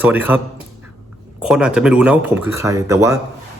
สวัสดีครับ คนอาจจะไม่รู้นะว่าผมคือใคร แต่ว่า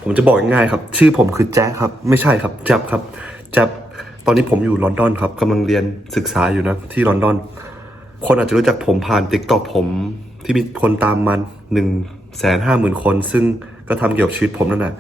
ผมจะบอกง่ายๆครับ ชื่อผมคือแจ๊คครับ ไม่ใช่ครับแจ๊บครับแจ๊บตอนนี้ผมอยู่ลอนดอนครับกำลังเรียนศึกษาอยู่นะที่ลอนดอน คนอาจจะรู้จักผมผ่านติ๊กต็อกผมที่มีคนตามมันหนึ่งแสนห้าหมื่นคน ซึ่งก็ทำเกี่ยวกับชีวิตผมนั่นแหละ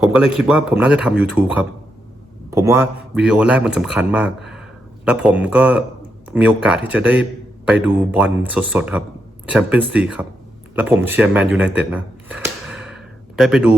ผมก็เลยคิดว่าผมน่าจะทำ YouTube ครับ ผมว่าวิดีโอแรกมันสำคัญมาก และผมก็มีโอกาสที่จะได้ไปดูบอลสดๆครับแชมเปี้ยนส์ลีกครับ และผมเชียร์แมนยูไนเต็ดนะ ได้ไปดู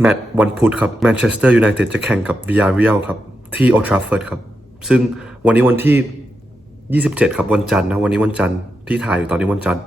แมตช์วันพุธครับแมนเชสเตอร์ยูไนเต็ดจะแข่งกับวิยาเรียลครับ ที่โอทราฟเฟิร์ดครับ ซึ่งวันนี้วันที่ 27 ครับวันจันทร์นะ วันนี้วันจันทร์ที่ถ่ายอยู่ตอนนี้วันจันทร์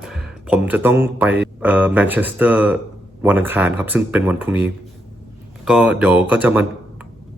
ผมจะต้องไปเอ่อแมนเชสเตอร์วันอังคารครับ ซึ่งเป็นวันพรุ่งนี้ ก็เดี๋ยวก็จะมา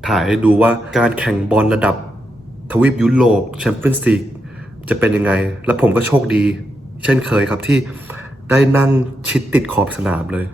ถ่ายให้ดูว่าการแข่งบอลระดับทวีปยุโรปแชมเปี้ยนส์ลีกจะเป็นยังไง และผมก็โชคดี เช่นเคยครับที่ ได้นั่งชิดติดขอบสนามเลย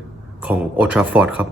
ของโอทราฟอร์ดครับ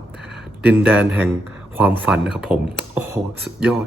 ดินแดนแห่งความฝันนะครับผม โอ้โห สุดยอด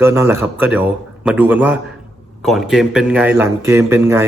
ก็นั่นแหละครับ ก็เดี๋ยวมาดูกันว่าก่อนเกมเป็นไงหลังเกมเป็นไง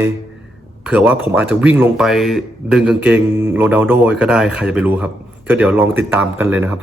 เผื่อว่าผมอาจจะวิ่งลงไปดึงกางเกงโรนัลโดก็ได้ใครจะไปรู้ครับ ก็เดี๋ยวลองติดตามกันเลยนะครับ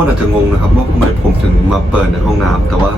คนอาจจะงงนะครับ ว่าทำไมผมถึงมาเปิดในห้องน้ำแต่ว่า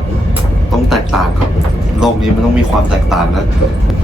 ต้องแตกต่างครับ โลกนี้มันต้องมีความแตกต่างนะ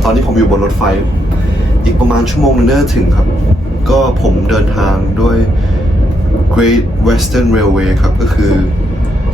ตอนนี้ผมอยู่บนรถไฟ อีกประมาณชั่วโมงนึงน่าจะถึงครับ ก็ผมเดินทางด้วย Great Western Railway ครับก็คือ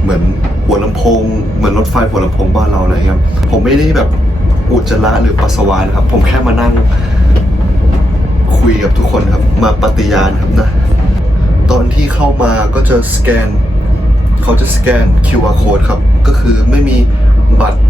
เหมือนหัวลำโพง เหมือนรถไฟหัวลำโพงบ้านเราอะไรครับ ผมไม่ได้แบบอุจจาระหรือปัสสาวะนะครับ ผมแค่มานั่งคุยกับทุกคนครับ มาปฏิญาณครับนะ ตอนที่เข้ามาก็จะสแกน เขาจะสแกน QR code ครับ ก็คือไม่มีบัตร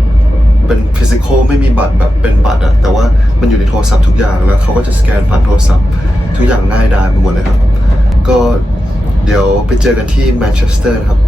เป็นฟิสิกอลไม่มีบัตรแบบเป็นบัตรอะแต่ว่ามันอยู่ในโทรศัพท์ทุกอย่างแล้วเขาก็จะสแกนผ่านโทรศัพท์ ทุกอย่างง่ายดายไปหมดเลยครับ ก็เดี๋ยวไปเจอกันที่แมนเชสเตอร์ครับ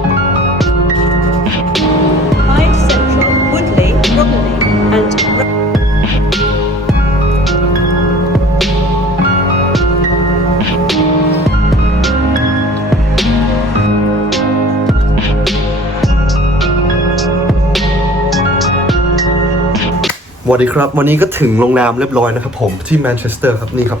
วัสดีครับ วันนี้ก็ถึงโรงแรมเรียบร้อยนะครับผมที่แมนเชสเตอร์ครับนี่ครับ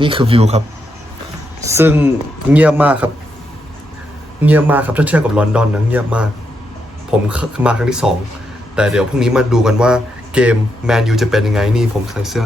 นี่คือวิวครับ ซึ่งเงียบมากครับ เงียบมากครับถ้าเทียบกับลอนดอนนะเงียบมาก ผมมาครั้งที่สองแต่เดี๋ยวพรุ่งนี้มาดูกันว่าเกมแมนยูจะเป็นยังไงนี่ผมใส่เสื้อ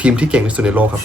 ทีมที่เก่งที่สุดในโลกครับ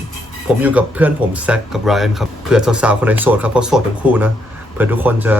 ผมอยู่กับเพื่อนผมแซคกับไรอันครับเผื่อสาวๆคนไหนโสดครับเพราะโสดทั้งคู่นะเผื่อทุกคนจะ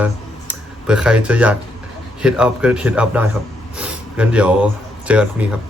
เผื่อใครจะอยาก hit up ก็ hit up ได้ครับงั้นเดี๋ยว เจอกันพรุ่งนี้ครับ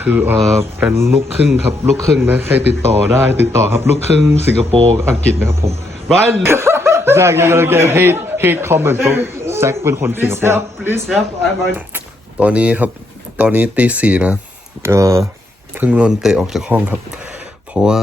คือเอ่อเป็นลูกครึ่งครับลูกครึ่งนะใครติดต่อได้ติดต่อครับลูกครึ่งสิงคโปร์อังกฤษนะครับผม Ryan Zach you're gonna get hate hate comment เพราะ Zach เป็นคนสิงค Please โปร์ help, please help. I'm on. ตอนนี้ครับ ตอนนี้ตีสี่นะ เออเพิ่งโดนเตะออกจากห้องครับ เพราะว่า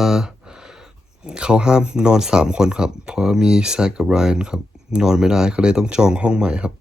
เขาห้ามนอนสามคนครับ เพราะว่ามีแซกกับไรอันครับ นอนไม่ได้ก็เลยต้องจองห้องใหม่ครับ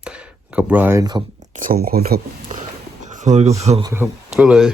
กับไรอันครับสองคนครับ นอนกับสองคนครับ ก็เลย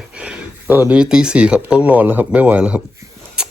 ตอนนี้ตีสี่ครับ ต้องนอนแล้วครับ ไม่ไหวแล้วครับ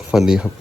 ฝันดีครับ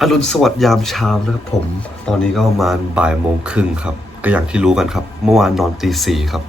อรุณสวัสดิ์ยามเช้านะครับผม ตอนนี้ก็ประมาณบ่ายโมงครึ่งครับ ก็อย่างที่รู้กันครับ เมื่อวานนอนตีสี่ครับ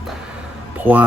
เพราะว่า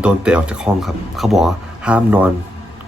โดนเตะออกจากห้องครับ เขาบอกว่าห้ามนอน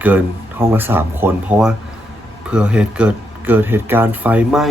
เกินห้องละสามคน เพราะว่าเผื่อเหตุเกิดเกิดเหตุการณ์ไฟไหม้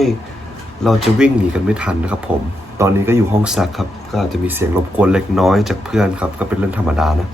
เราจะวิ่งหนีกันไม่ทันนะครับผม ตอนนี้ก็อยู่ห้องแซกครับ ก็อาจจะมีเสียงรบกวนเล็กน้อยจากเพื่อนครับ ก็เป็นเรื่องธรรมดานะ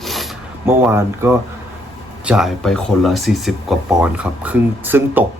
เมื่อวานก็จ่ายไปคนละ 40 กว่าปอนด์ครับครึ่งซึ่งตก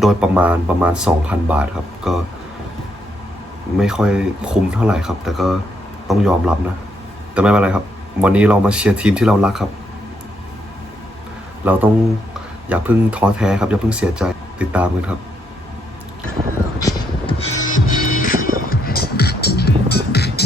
โดยประมาณประมาณ 2,000 บาทครับ ก็ไม่ค่อยคุ้มเท่าไหร่ครับ แต่ก็ต้องยอมรับนะ แต่ไม่เป็นไรครับ วันนี้เรามาเชียร์ทีมที่เรารักครับ เราต้อง อย่าเพิ่งท้อแท้ครับ อย่าเพิ่งเสียใจติดตามกันครับ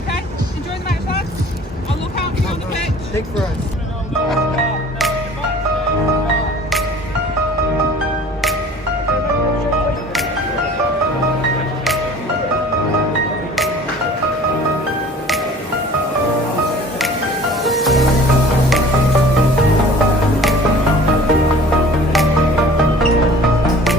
Okay, enjoy the match, lads. I'll look out for you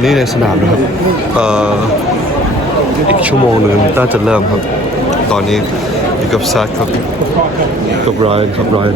นนี้ในสนามนะครับเอ่ออีกชั่วโมงหนึ่งน่าจะเริ่มครับ ตอนนี้อยู่กับแซคครับกับรายครับราย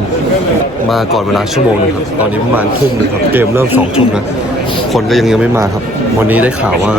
มาก่อนเวลาชั่วโมงหนึงครับตอนนี้ประมาณทุ่มหนึ่งครับเกมเริ่มสองทุ่มนะคนก็ยังยังไม่มาครับ วันนี้ได้ข่าวว่า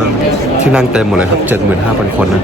ที่นั่งเต็มหมดเลยครับ 75,000 คนนะ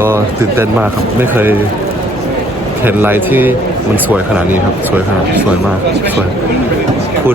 ก็ตื่นเต้นมากครับ ไม่เคยเห็นอะไรที่มันสวยขนาดนี้ครับ สวยขนาดสวยมากสวยพูด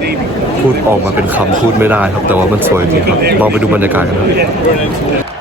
พูดออกมาเป็นคำพูดไม่ได้ครับ แต่ว่ามันสวยจริงครับลองไปดูบรรยากาศกันครับ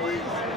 please.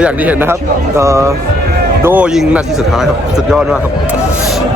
ก็อย่างที่เห็นนะครับโดยิงนาทีสุดท้ายครับสุดยอดมากครับ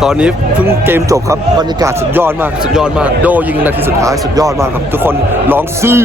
ตอนนี้เพิ่งเกมจบครับบรรยากาศสุดยอดมากสุดยอดมาก โดยิงนาทีสุดท้ายสุดยอดมากครับ ทุกคนร้องซื่อ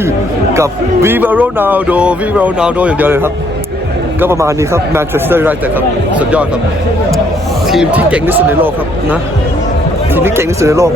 กับวีบาโรนาโดวีบาโรนาโดอย่างเดียวเลยครับ ก็ประมาณนี้ครับแมนเชสเตอร์ยูไนเต็ดครับสุดยอดครับ ทีมที่เก่งที่สุดในโลกครับนะทีมที่เก่งที่สุดในโลก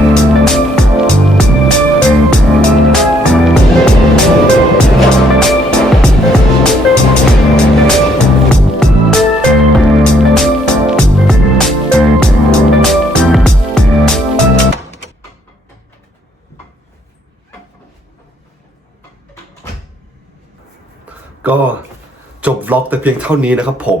อกแต่เพียงเท่านี้นะครับผม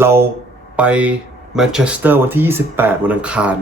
เราไปแมนเชสเตอร์วันที่ 28 วันอังคาร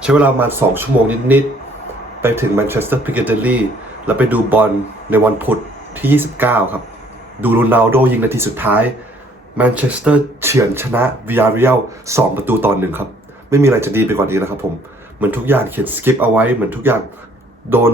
ใช้เวลาประมาณ 2 ชั่วโมงนิด ๆ ไปถึงแมนเชสเตอร์พิกเดลลี่แล้วไปดูบอลในวันพุธที่ 29 ครับ ดูโรนัลโดยิงนาทีสุดท้ายแมนเชสเตอร์เฉือนชนะวิอาเรียล2ประตูต่อหนึ่งครับ ไม่มีอะไรจะดีไปกว่านี้แล้วครับผม เหมือนทุกอย่างเขียนสคริปเอาไว้ เหมือนทุกอย่างโดน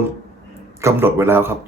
กำหนดไว้แล้วครับ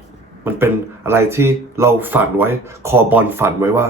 มันเป็นอะไรที่เราฝันไว้ คอบอลฝันไว้ว่า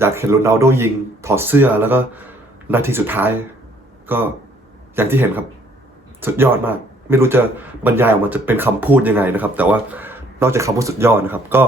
อยากเห็นโรนัลโดยิงถอดเสื้อแล้วก็นาทีสุดท้าย ก็อย่างที่เห็นครับ สุดยอดมาก ไม่รู้จะบรรยายออกมาจะเป็นคำพูดยังไงนะครับ แต่ว่านอกจากคำว่าสุดยอดนะครับ ก็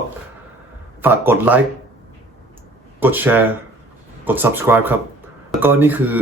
ฝากกดไลค์กดแชร์กด subscribe ครับ แล้วก็นี่คือ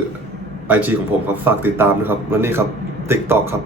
IG ของผมครับ ฝากติดตามนะครับ และนี่ครับ TikTok ครับ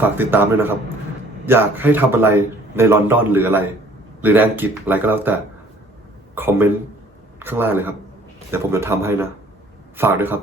ฝากติดตามด้วยนะครับ อยากให้ทำอะไรในลอนดอนหรืออะไร หรือในอังกฤษอะไรก็แล้วแต่ คอมเมนต์ ข้างล่างเลยครับ เดี๋ยวผมจะทำให้นะ ฝากด้วยครับ